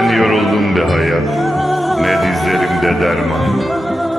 Ben yoruldum be hayat. Ne dizlerimde derman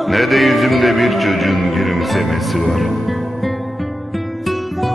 Ne de yüzümde bir çocuğun gülümsemesi var.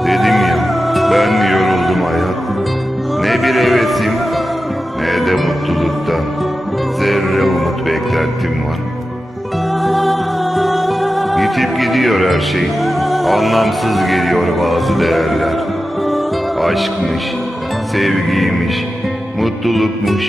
Dedim ya ben yoruldum hayat. Ne bir hevesim Ne de mutluluktan Zerre umut beklentim var. Yitip gidiyor her şey Anlamsız geliyor bazı değerler. Aşkmış, sevgiymiş, mutlulukmuş.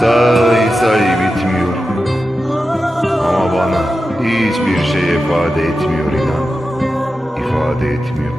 Say say bitmiyor. Ama bana hiçbir şey ifade etmiyor inan. İfade etmiyor.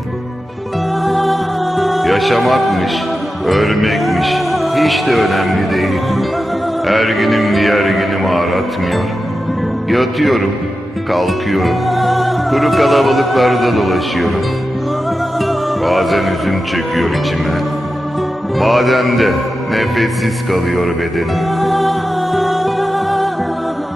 Yaşamakmış, ölmekmiş hiç de önemli değil. Her günüm diğer günümü aratmıyor Yatıyorum, kalkıyorum. Kuru kalabalıklarda dolaşıyorum. Bazen üzüm çöküyor içime Bazen de nefessiz kalıyor bedenim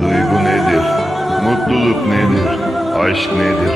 Duygu nedir? Mutluluk nedir? Aşk nedir?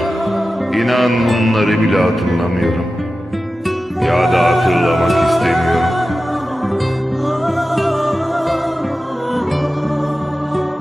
İnan bunları bile hatırlamıyorum Ya da hatırlamak istemiyorum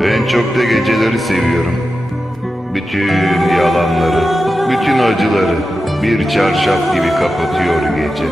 En çok da geceleri seviyorum Bütün yalanları, bütün acıları bir çarşaf gibi kapatıyor gece.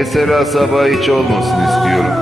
Mesela sabah hiç olmasın istiyorum.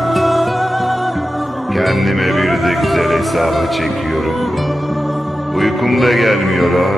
Kendime bir de güzel hesabı çekiyorum. Uykum da gelmiyor ha.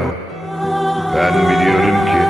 Ben biliyorum ki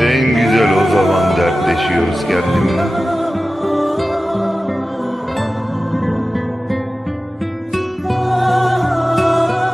en güzel o zaman dertleşiyoruz kendimle.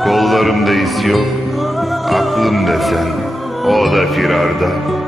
Kollarımda iz yok, aklım desen, o da firarda.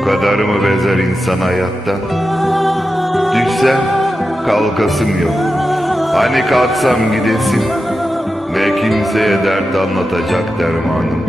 O kadar mı bezer insan hayattan? Düşsem kalkasım yok. Hani kalksam gidesim ve kimseye dert anlatacak dermanım.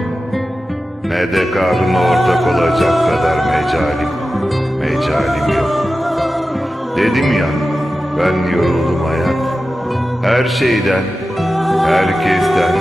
Ne de karnına ortak olacak kadar mecalim, mecalim yok. Dedim ya, ben yoruldum hayat. Her şeyden, herkesten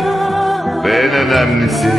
ve en önemlisi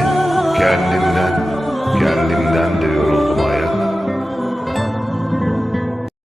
kendimden.